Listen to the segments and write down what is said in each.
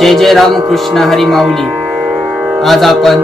जय जय रामकृष्ण हरी माऊली. आज आपण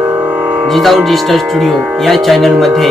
जिजाऊ डिजिटल स्टुडिओ या चॅनलमध्ये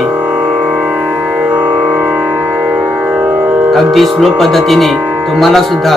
अगदी स्लो पद्धतीने तुम्हाला सुद्धा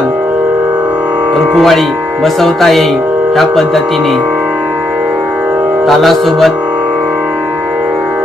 रुपवाळी बसवता येईल ह्या पद्धतीने तालासोबत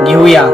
घेऊया.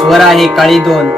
स्वर आहे काळी दोन.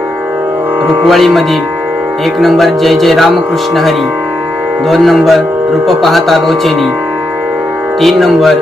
रुपवाळीमधील एक नंबर जय जय रामकृष्ण हरी. दोन नंबर रूप पाहता लोचनी तीन नंबर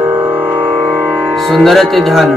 सुंदर ते ध्यान.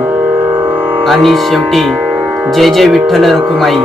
आणि शेवटी जय जय विठ्ठल रुक्माई.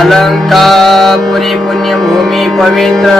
अलंकापुरी पुण्यभूमी पवित्र.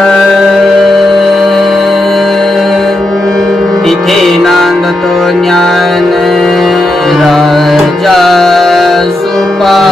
तिथे नांदतो ज्ञान. राजा सुपा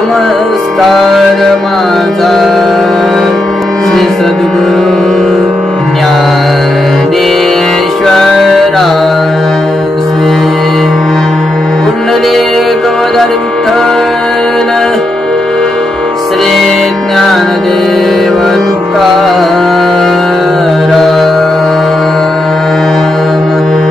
नमस्कार माझा. श्री सद्गुरु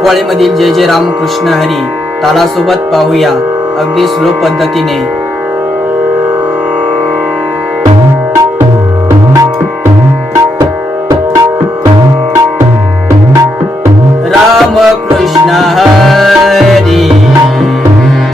रुपवाळीमधील जय जय रामकृष्ण हरी तालासोबत पाहूया. अगदी स्लो पद्धतीने. राम कृष्ण हरी.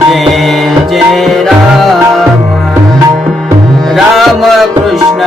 जय जय राम. राम कृष्ण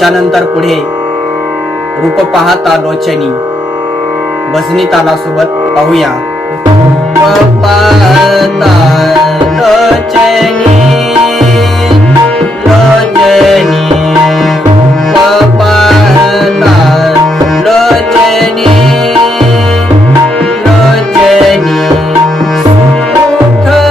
याच्यानंतर पुढे रूप पाहता लोचनी. बसनी तालासोबत पाहूया. रूप पाहता लोचनी.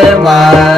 my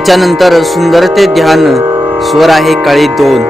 त्याच्यानंतर सुंदर ते ध्यान स्वर आहे काळी दोन.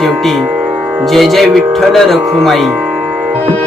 शेवटी. जय जय विठ्ठल रखुमाई.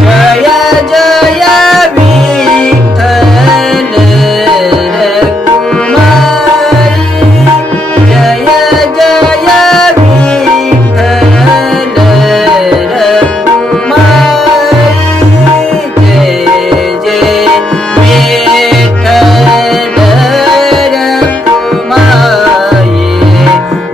जय जय वि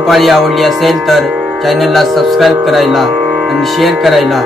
तुम्हाला आवडली असेल तर चॅनलला सबस्क्राईब करायला आणि शेअर करायला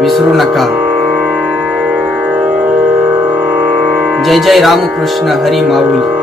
विसरू नका. जय जय रामकृष्ण हरी माऊली.